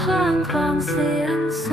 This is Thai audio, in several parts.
ผ่านความเสียงใส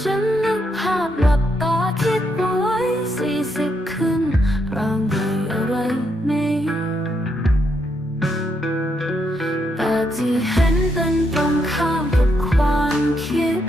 ฉันนึกภาพหลับตาที่ป่วยสี่สิบขึ้นร่างใหญ่อะไรไมต่ที่เห็นเป็งข้ากับความคิด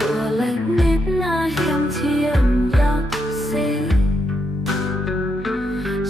ตัวเล็กนิดน่าเหี่ยมเทียมยักซี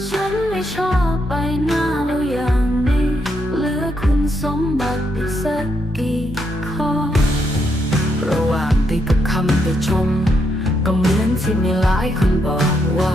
ฉันไม่ชอบ สักกี่ข้อ ระหว่างติดกับคำติชม ก็เหมือนที่มีหลายคนบอกว่า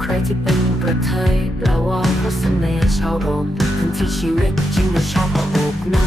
ใครที่เป็นกระเทยแปลว่าเพราะเสน่ห์ชาวโรมทั้งที่ชีวิตจริงก็ชอบเอาอกนะ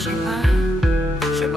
ใช่ไหมใช่ไหม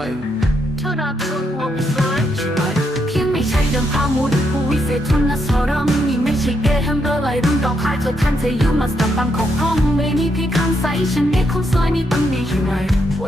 เธอรักตัวหัวเป็นสายใช่ไหมเพียงไม่ใช่เดิมพามูดผู้วิเศษทุนและสรมนี่ไม่ใช่เกย์แฮมเบอร์ไรรุ่นดอกพายเธอท่านจะยุ่มาสตัมบังของห้องไม่มีเพียงข้างใสฉันเด็กคนสวยนี่ต้องมี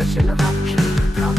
ใช่ไหมว่าฉันรักพี่ครับ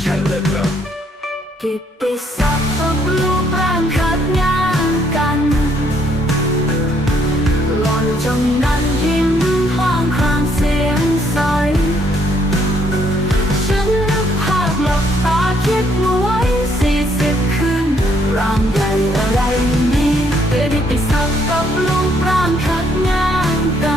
ใช่เลยครับกิตติศัพท์ต้องรูปร่างขัดงานกันหล่อนจงนั้น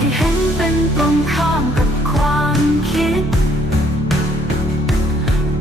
ที่เห็นเป็นตรงข้ามกับความคิด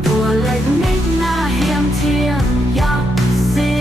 ตัวเล็กนิดหน้าเหี่ยมเทียมยักษ์สี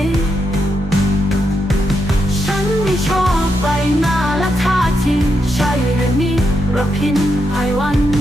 ฉันไม่ชอบใบหน้าและท่าทีใช่หรือนี่ระพินไพวัน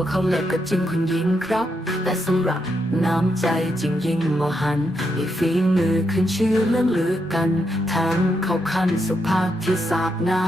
ตัวเขาเล็กก็จริงคุณหญิงครับ แต่สำหรับน้ำใจจริงยิ่งมหันต์อีฝีมือขึ้นชื่อเรื่องลือกัน ทั้งเขาขั้นสุภาพที่สาบหน้า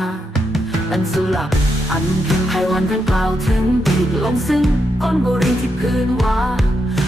อันสลับอันเพียงไพวันท่านกล่าวถึงดีดลงซึ่งก้นบุรีที่พื้นว่า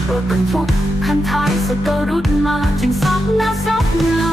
รถบรรทุกคันท้ายสตอรุดมาจึงซับหน้าซับเงื่อ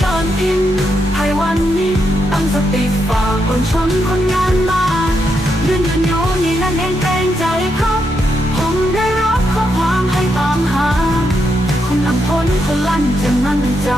ชอนอินให้วันนี้ตั้งสติฝากคนชนคนงานมาเดือนเดือนโยนี่นั่นเองเต็งใจครับ ผมได้รับข้อความให้ตามหา คุณอำพลคนลั่นจะมั่นใจ